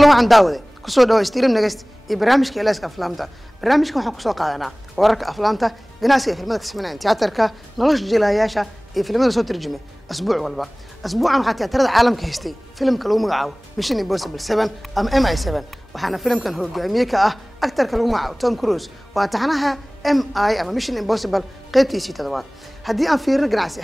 kulan waxaan daawade ku soo dhawa stream negest iyo barnaamijka elaaska aflaamta barnaamijkan waxaan ku soo qaadanaa wararka aflaamta ganacsiga filmada ka sameynaya tiyaatarka nolosha jilayaasha iyo filimada soo tarjumay asbuuc walba. Asbuucan waxaa tiyaatarada caalamka haystay filimka lagu magacaabo mission impossible seven ama m i seven. Waxaana filimkan hogaamiye ka ah actarka lagu magacaabo tom cruise. Waa taxanaha m i ama mission impossible qeybtiisii toddobaad. Haddii aan fiirino ganacsi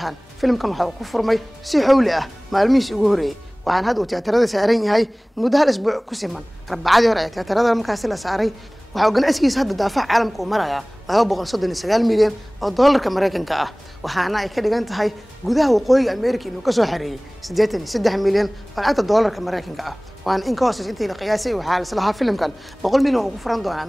ahaan filimkan waxa uu ku furmay si xawli ah maalmihiisii ugu horreeyey waxaan hadda uu tiyaatarada saaran yahay. Muddo hal isbuuc ku siman. Arbacadii hore ayaa tiyaatarada markaasi la saaray waxa uu ganacsigiisa hadda daafaha caalamka uu marayaa laba boqol soddon iyo sagaal milyan oo dollarka maraykanka ah. Waxaana ay ka dhigan tahay gudaha waqooyiga america inuu ka soo xareeyey siddeetan iyo saddex milyan oo lacagta dollarka maraykanka ah. Waana in ka hooseysa intii la qiyaasay waxaa lislahaa filimkan. Boqol milyan uu ku furan doonaa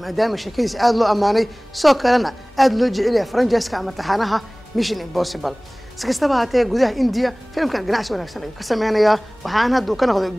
maadaama sheekadiisa aada loo ammaanay. Sidoo kalena aada loo jecelyahay franjiska ama taxanaha mission impossible si kastaba haatee gudaha india filimkan ganacsi wanaagsan ayuu ka sameynayaa waxaana hadda ka noqday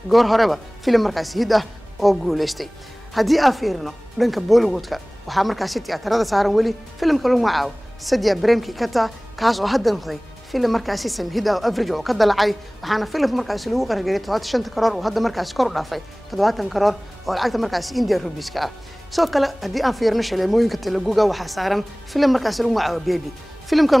goor horeba filim markaasi hid ah oo guuleystay haddii aan fiirino dhanka bollywoodka waxaa markaasi tiyaatarada saaran weli filimka lagu magacaabo sadia bremki kata kaas oo hadda noqday filim markaasi samhid ah oo average oo ka dalacay. Waxaana filimka markaasi lagu qargeliyay todobaatan shanta karoor oo hadda markaasi kor u dhaafay toddobaatan karoor oo lacagta markaasi india rubiska ah. Sidoo kale haddii aan fiirino shaleemooyinka teleguga waxaa saaran filim markaasi lagu magacaabo baby filimkan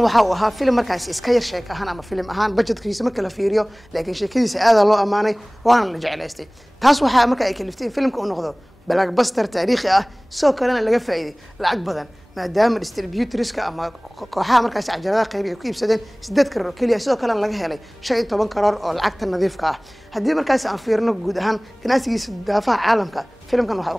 waxa uu ahaa filim markaasi iska yar sheek ahaan ama filim ahaan budgetkiisa marka la fiiriyo laakiin sheekadiisa aada loo ammaanay waana la jeclaystay. Taas waxaa marka ay in filimka uu noqdo blackbuster taariikhi ah sidoo kalena laga faa'iiday lacag badan maadaama distributorska ama kooxaha markaasi cajaladaha qaybi ay ku iibsadeen sideed karoor oo keliya sidoo kalena laga helay shan iyo toban karoor oo lacagta nadiifka ah. Haddii markaasi aan fiirino guud ahaan ganacsigiisa daafaha caalamka filimkan waxa uu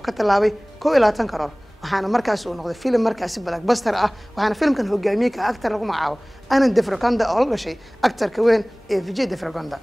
ka tallaabay kow iyo labaatan karoor waxaana markaasi uu noqday filim markaasi blackbuster ah waxaana filimkan hogaamiye ka actar lagu magacaabo anan defraconda oo la dhashay actarka weyn ee vijay defraconda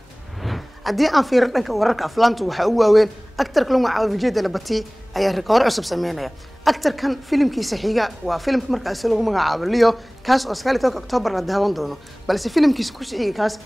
haddii aan fiirin dhanka wararka aflaamta waxaa ugu waaweyn actarka lagu magacaabo vijay ayaa rikooro cusub sameynaya actarkan filimkiisa xiga waa filimka markaasi lagu magacaabo leo kaas oo sagaal iyo tobanka octoobar la daawan doono. Balse filimkiisa kusi xiga kaas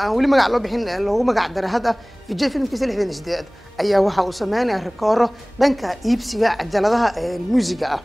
aan weli magac loo bixin loogu magac daray hadda vijay filimkiisa lixdan iyo sideed ayaa waxa uu sameynaya rikooro dhanka iibsiga cajaladaha muusiga ah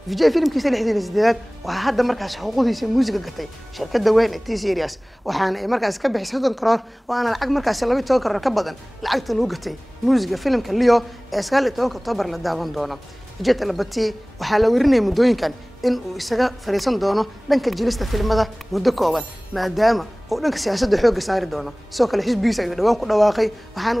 vijay filimkiisa lixdan iyo sideedaad waxaa hadda markaas xuquuqdiisa muusiga gatay shirkada weyn ee t serias waxaana ay markaasi ka bixisay soddon karoor waana lacag markaasi laba toban karoor ka badan lacagta lagu gatay muusiga filimka leo ee sagaal iyo tobanka octoobar la daawan doono vijay talabati waxaa la werinaya muddooyinkan in uu isaga fariisan doono dhanka jilista filimada muddo kooban maadaama uu dhanka siyaasadda xoogga saari doono. Sidoo kale xisbigiisa ayuu dhawaan ku dhawaaqay waxaana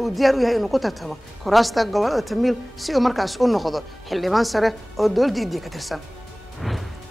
uu diyaar u yahay inuu ku tartamo kuraasta gobollada tamiil si uu markaas u noqdo xildhibaan sare oo dowladda indiya ka tirsan.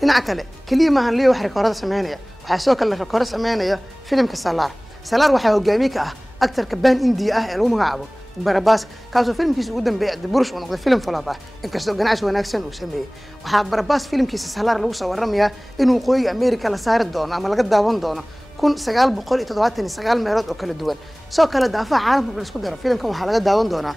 Dhinaca kale keliya maahan leo wax rikoorada sameynaya. Waxaa sidoo kale rikooro sameynaya filimka salaar salaar waxaa hogaamiye ka ah actarka ban india ah ee lagu magacaabo barabas kaasoo filimkiisa ugu dambeeyay burush uu noqday filim falab ah inkastoo ganacsi wanaagsan uu sameeyey. Waxaa barabas filimkiisa salaar lagu soo waramayaa in waqooyiga america la saari doono ama laga daawan doono kun sagaal boqol iyo toddobaatan iyo sagaal meelood oo kala duwan. Sidoo kale daafaha caalamka la isku daro filimkan waxaa laga daawan doonaa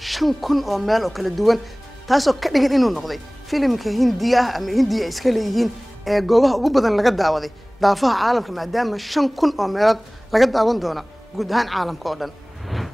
shan kun oo meel oo kala duwan taasoo ka dhigan inuu noqday filimka hindiya ah ama hindiya ay iska leeyihiin ee goobaha ugu badan laga daawaday. Daafaha caalamka maadaama shan kun oo meelood laga daawan doono guud ahaan caalamka oo dhan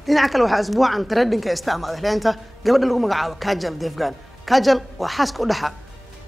dhinaca kale waxaa asbuucan tradingka ista ama adleynta gabadha lagu magacaabo kajal defgan. Kajal waa xaaska u dhexa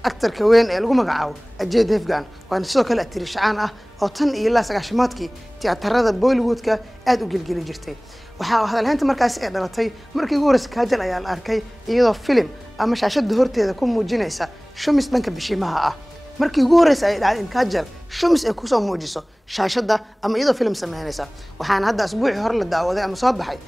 actarka weyn ee lagu magacaabo ajay defgan. Waana sidoo kale atirishacaan ah oo tan iyo ilaa sagaashamaadkii tiyaatarada bollywoodka aada u gelgeli jirtay. Waxaa hadalheynta markaasi ee dhalatay markii ugu horreysa kajal ayaa la arkay iyadoo filim ama shaashada horteeda ku muujinaysa shumis dhanka bishiimaha ah. Markii ugu horreysa ay dhacday in kajal shumis ay ku soo muujiso shaashada ama iyadoo filim sameynaysa. Waxaana hadda asbuucii hore la daawaday ama soo baxay.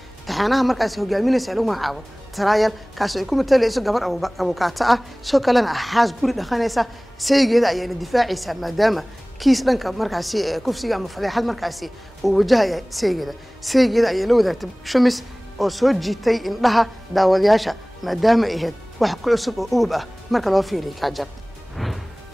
Taxaanaha markaasi hogaaminaysa lagu magacaabo. Trial kaasoo ay ku matalayso gabar abukaato ah. Sidoo kalena ah xaas guri dhaqanaysa. Saygeeda ayayna difaacaysaa maadaama kiis dhanka markaasi kufsiga ama fadeexad markaasi uu wajahaya saygeeda saygeeda ayay la wadaagtay shumis oo soo jiitay indhaha daawadayaasha maadaama ay ahayd wax ku cusub oo ugub ah. Marka loo fiiriyay kaajar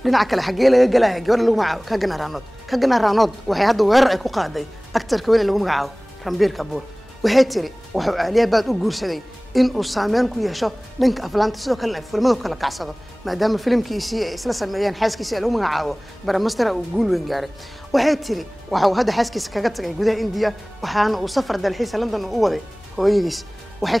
dhinaca kale xaggee laga gelaya gabadha lagu magacaabo ranood kagana ranood waxay hadda weerar ay ku qaaday actarka weyn ee lagu magacaabo rambiir kabuur waxay tiri wuxuu aaliyabaad u guursaday in uu saameyn ku yeesho dhanka aflaanta sidoo kalena ay filimadu kala kacsado maadaama filimkiisii ay isla sameeyeen xaaskiisii ee lagu magacaabo baramastera uu guul weyn gaaray. Waxay tiri waxa uu hadda xaaskiisa kaga tagay gudaha indiya waxaana uu safar dalxiisa london uu u waday hooyadiis. Waxay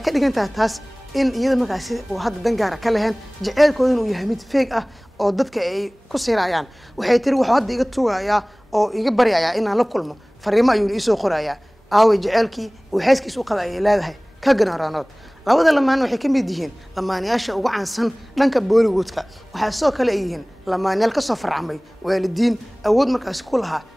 ka dhigan tahay taas in iyada markaasi uu hadda dan ka leheen jaceylkoodana uu yahay mid feeg ah oo dadka ay ku sirayaan. Waxay tiri wuxuu hadda iga tugayaa oo iga baryayaa inaan la kulmo. Fariimo ayuuna iisoo qorayaa. Aaway jaceylkii uu xeeskiis u qaba ayay leedahay. Ka ganaraanood labada lamaan waxay ka mid yihiin lamaanayaasha ugu caansan dhanka bollywoodka. Waxaa sidoo kale ay yihiin lamaanayaal ka soo farcamay waalidiin awood markaasi ku lahaa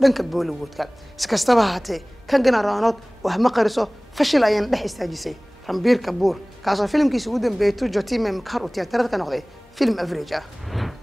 dhanka bollywoodka. Si kastaba ahaatee kangana ranood wahma qariso fashil ayayna dhex istaajisay rambiir kabuur kaasoo filimkiisa ugu dambeeyay tujotime makar uu tiyaatarada ka noqday film average ah.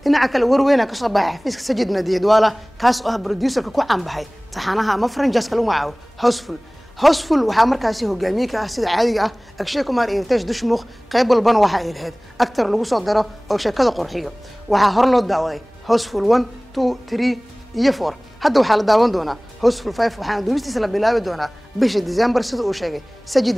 Dhinaca kale warweyna ka soo baxay xafiiska sajid nadiyadwala kaas oo ah producerka ku caanbaxay taxanaha ama franjiska lagu magacaabo houseful. Houseful waxaa markaasi hogaamiye ka ah sida caadiga ah akshay kumar iyo ritesh dushmukh qayb walbana waxa ay lahayd actor lagu soo daro oo sheekada qurxiyo. Waxaa hore loo daawaday houseful one two three iyo four. Hadda waxaa la daawan doonaa houseful five waxaana duubistiisa la bilaabi doonaa bisha december sida uu sheegay sajid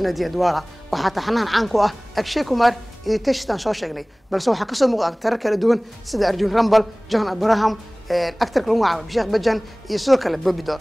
nadiyadwala waxaa taxanahan caan ku ah akshay kumar iyo teshtan soo sheegnay balse waxaa ka soo muuqda actaro kala duwan sida arjun rambal john abraham actorka lagu magacaabo sheekh bajan iyo sidoo kale bobidor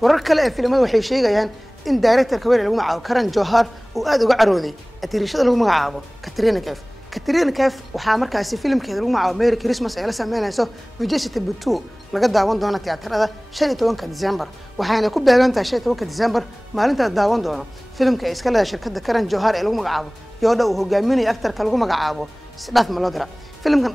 warar kale ee filimada waxay sheegayaan in directorka weyn ee lagu magacaabo karan johar uu aada uga carooday atirishada lagu magacaabo katrina kef katrina kef waxaa markaasi filimkeeda lagu magacaabo merry christmas ay la sameynayso vijaycity butu laga daawan doona tiyaatarada shan iyo tobanka december. Waxayna ku beegan tahay shan iyo tobanka december maalintaa daawan doono. Filimka ay iska leedahay shirkada karan johar ee lagu magacaabo yoodha uu hogaaminayo actorka lagu magacaabo sidhaaf malodra filimkan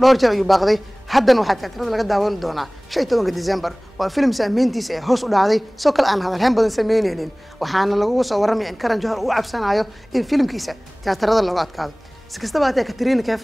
dhowr jeer ayuu baaqday. Haddana waxaa tiyaatarada laga daawan doonaa shan iyo tobanka december. Waa filim saameyntiisa ee hoos u dhacday sidoo kale aan hadalhayn badan sameyneynin waxaana lagu soo warramaya in karan johar uu cabsanayo in filimkiisa tiyaatarada looga adkaado si kastaba hatee katrina kef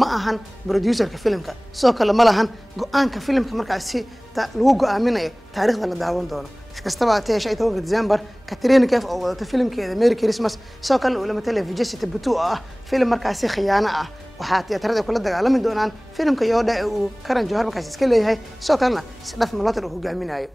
ma ahan producerka filimka. Sidoo kale ma lahan go'aanka filimka markaasi lagu go'aaminayo taarikhda la daawan doono. Si kastaba hatee shan iyo tobanka december katrina kef oo wadata filimkeeda merry christmas. Sidoo kale uu la butu oo ah filim markaasi khiyaano ah. Waxaa tiyaatarada kula dagaalami doonaan filimka yoodha ee uu karan johar markaasi iska leeyahay. Sidoo kalena sidhaf maloter uu hogaaminayo.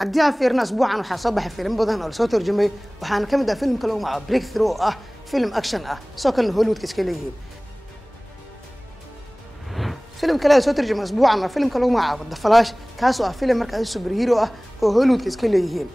Haddii aan fiirna asbuucan waxaa soo baxay filim badan oo la soo tarjumay. Waxaana ka mid ah filimka lagu magacaabo break through oo ah film action ah sidoo kalena hollywoodka iska leeyihiin filim kale soo tarjumay asbuucan waa filimka lagu magacaabo the flash kaas oo ah filim markaasi superhero ah oo hollywoodka iska leeyihiin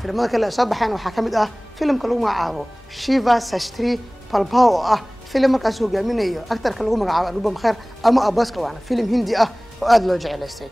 filimada kale soo baxeen waxaa ka mid ah filimka lagu magacaabo shiva sastri palpao oo ah filim markaasi hogaaminayo actorka lagu magacaabo anubam kheer ama abaska waana filim hindi ah oo aada loo jecelaystay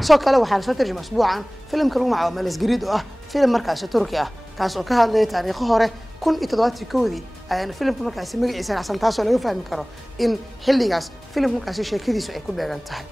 sidoo kale waxaa la soo tarjumay asbuucan filimka lagu magacaabo malasgariid oo ah filim markaasi turki ah kaas oo ka hadlaya taariikho hore kun iyo toddobaatan kowdii ayaana filimka markaasi magaciisa raacsan taasoo laga fahmi karo in xilligaas filimka markaasi sheekadiisu ay ku beegan tahay.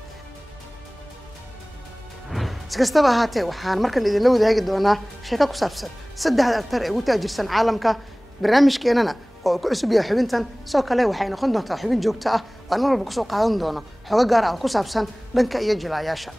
Si kastaba ahaatee waxaan markan idinla wadaagi doonaa sheeko ku saabsan saddexda actar ee ugu taajirsan caalamka barnaamijkeenana oo ku cusub yahay xubintan. Sidoo kale waxay noqon doontaa xubin joogto ah aan mar walba ku soo qaadan doono xogo gaar ah oo ku saabsan dhanka iyo jilaayaasha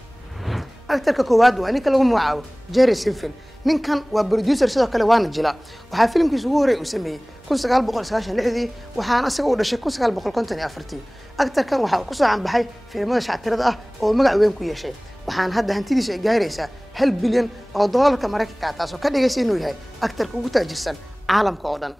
actarka koowaad waa ninka lagu magacaabo jerry sinfin ninkan waa producer sidoo kale waana jila. Waxaa filimkiisa ugu horey uu sameeyey kun sagaal boqol sagaashan lixdii waxaana isaga uu dhashay kun sagaal boqol konton iyo afartii. Actarkan waxa uu ku soo canbaxay filimada shactirada ah oo magac weyn ku yeeshay. Waxaana hadda hantidiisu ay gaaraysaa hal bilyan oo doolarka maraykanka ah taasoo ka dhigaysa inuu yahay actarka ugu taajirsan caalamka oo dhan.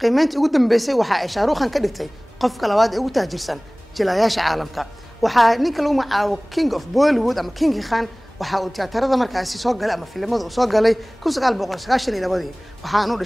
Qiimeyntii ugu dambeysay waxa ay shaarukhan ka dhigtay qofka labaad ee ugu taajirsan jilaayaasha caalamka. Waxaa ninka lagu magacaabo king of bollywood ama kingi khan waxa uu tiyaatarada markaasi soo galay ama filimada uu soo galay kun sagaal boqol sagaashan iyo labadii. Waxaana u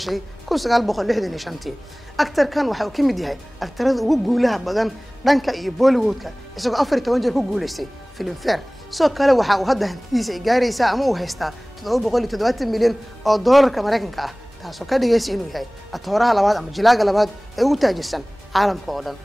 kun sagaal boqol lixdan iyo shantii. Actarkan waxa uu ka mid yahay actarada ugu guulaha badan dhanka iyo bollywoodka isagoo afar toban jeer ku guulaystay film fair. Sidoo kale waxa uu hadda hantidiisa ay gaaraysaa ama uu haystaa toddoba boqol iyo toddobaatan milyan oo doolarka maraykanka ah taasoo ka dhigaysa inuu yahay atooraha labaad ama jilaaga labaad ee ugu taajirsan caalamka oo dhan.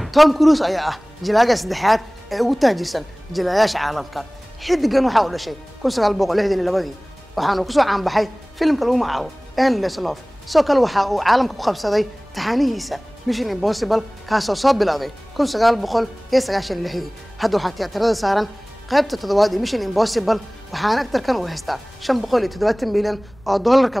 Tom cruise ayaa ah jilaaga saddexaad ee ugu taajirsan jilaayaasha caalamka xidigan waxa uu dhashay kun sagaal boqol lixdan iyo labadii. Waxaanu ku soo caanbaxay filimka lagu magacaabo endless love. Sidoo kale waxa uu caalamka ku qabsaday taxaanihiisa mission impossible kaasoo soo bilowday kun sagaal boqol iyo sagaashan lixdii. Hadda waxaa tiyaatarada saaran qaybta toddobaad ee mission impossible waxaana actarkan uu haystaa shan boqol iyo toddobaatan milyan oo doolarka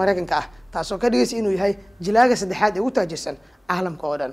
maraykanka ah taasoo ka dhigaysa inuu yahay jilaaga saddexaad ee ugu taajirsan caalamka oo dhan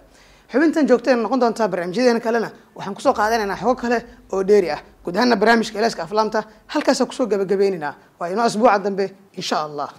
xubintan joogtayna noqon doontaa barnaamijyadeena kalena. Waxaan ku soo qaadanaynaa xogo kale oo dheeri ah. Guud ahaana barnaamijka elaaska aflaamta halkaasaan ku soo gabagabaynaynaa waa inoo asbuuca dambe insha allah